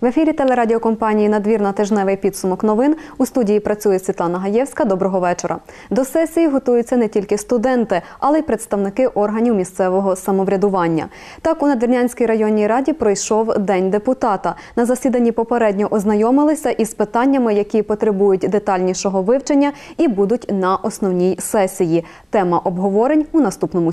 В ефірі телерадіокомпанії Надвірна тижневий підсумок новин у студії працює Світлана Гаєвська. Доброго вечора. До сесії готуються не тільки студенти, але й представники органів місцевого самоврядування. Так у Надвірнянській районній раді пройшов день депутата. На засіданні попередньо ознайомилися із питаннями, які потребують детальнішого вивчення і будуть на основній сесії. Тема обговорень у наступному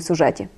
сюжеті.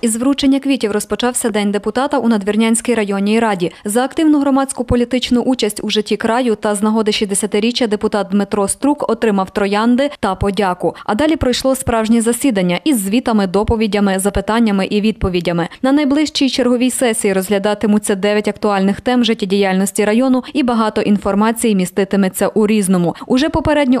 Із вручення квітів розпочався День депутата у Надвірнянській районній раді. За активну громадську політичну участь у житті краю та з нагоди 60-річчя депутат Дмитро Струк отримав троянди та подяку. А далі пройшло справжнє засідання із звітами, доповідями, запитаннями і відповідями. На найближчій черговій сесії розглядатимуться дев'ять актуальних тем життєдіяльності району і багато інформації міститиметься у різному. Уже попередньо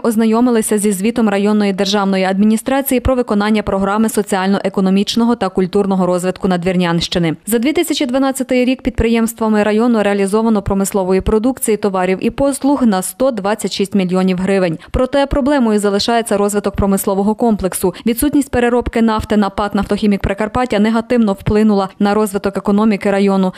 ознайомилися зі звітом районної державної адміністрації про виконання програми соціально-економічного та культурного розвитку Надвірнянщини. За 2012 рік підприємствами району реалізовано промислової продукції, товарів і послуг на 126 мільйонів гривень. Проте проблемою залишається розвиток промислового комплексу. Відсутність переробки нафти на ПАТ «Нафтохімік Прикарпаття негативно вплинула на розвиток економіки району,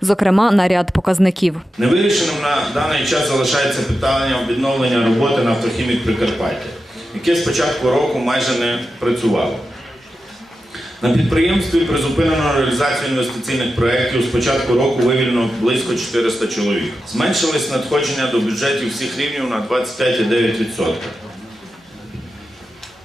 зокрема на ряд показників. Невирішеним на даний час залишається питання відновлення роботи «Нафтохімік Прикарпаття, яке з початку року майже не працювало. На підприємстві призупинено реалізацію інвестиційних проєктів. З початку року вивільно близько 400 чоловік. Зменшились надходження до бюджетів всіх рівнів на 25,9%.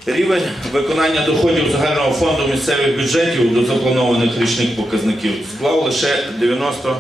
Рівень виконання доходів загального фонду місцевих бюджетів до запланованих річних показників склав лише 91%.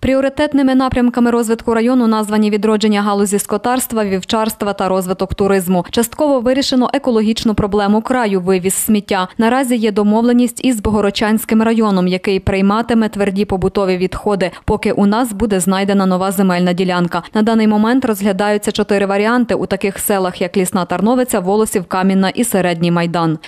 Пріоритетними напрямками розвитку району названі відродження галузі скотарства, вівчарства та розвиток туризму. Частково вирішено екологічну проблему краю вивіз сміття. Наразі є домовленість із Богородчанським районом, який прийматиме тверді побутові відходи, поки у нас буде знайдена нова земельна ділянка. На даний момент розглядаються чотири варіанти у таких селах, як Лісна Тарновиця, Волосів, Камінна і Середній Майдан.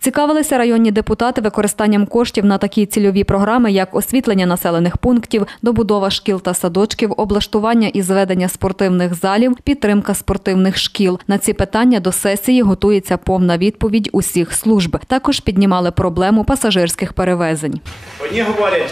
Цікавилися районні депутати використанням коштів на такі цільові програми, як освітлення населених пунктів добудова шкіл та садочків, облаштування і зведення спортивних залів, підтримка спортивних шкіл. На ці питання до сесії готується повна відповідь усіх служб. Також піднімали проблему пасажирських перевезень. Одні говорять,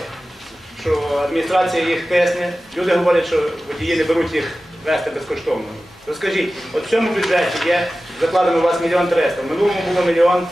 що адміністрація їх тисне, люди говорять, що водії не беруть їх вести безкоштовно. Розкажіть, от в цьому бюджеті є закладено у вас мільйон триста, в минулому було мільйон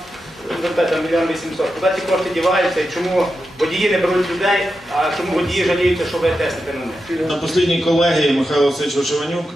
там, мільйон вісімсот. Куди ці кошти діваються і чому водії не беруть людей, а чому водії жаліються, що ви тестите на них? На послідній колегії Михайло Васильович Шеванюк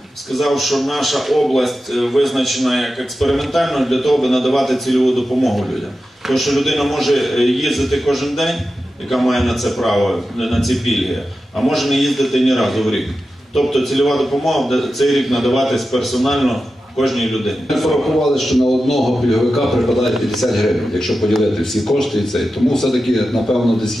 сказав, що наша область е, визначена як експериментальною для того, аби надавати цільову допомогу людям. Тому що людина може е, їздити кожен день, яка має на це право, на ці пільги, а може не їздити ні разу в рік. Тобто цільова допомога цей рік надаватись персонально кожній людині. Ми порахували, що на одного пільговика припадає 50 гривень, якщо поділити всі кошти і це. Тому все-таки, напевно, десь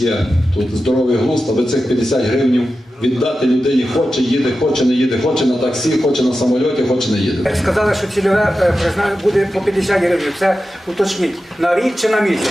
є тут здоровий глузд, аби цих 50 гривень віддати людині, хоче їде, хоче не їде, хоче на таксі, хоче на самольоті, хоче не їде. Сказали, що цільове е, признання буде по 50 гривень. Це уточніть на рік чи на місяць.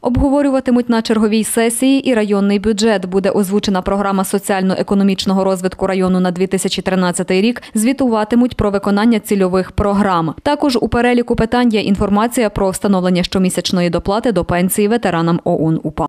Обговорюватимуть на черговій сесії і районний бюджет. Буде озвучена програма соціально-економічного розвитку району на 2013 рік. Звітуватимуть про виконання цільових програм. Також у переліку питань є інформація про встановлення щомісячної доплати до пенсії ветеранам ОУН УПА.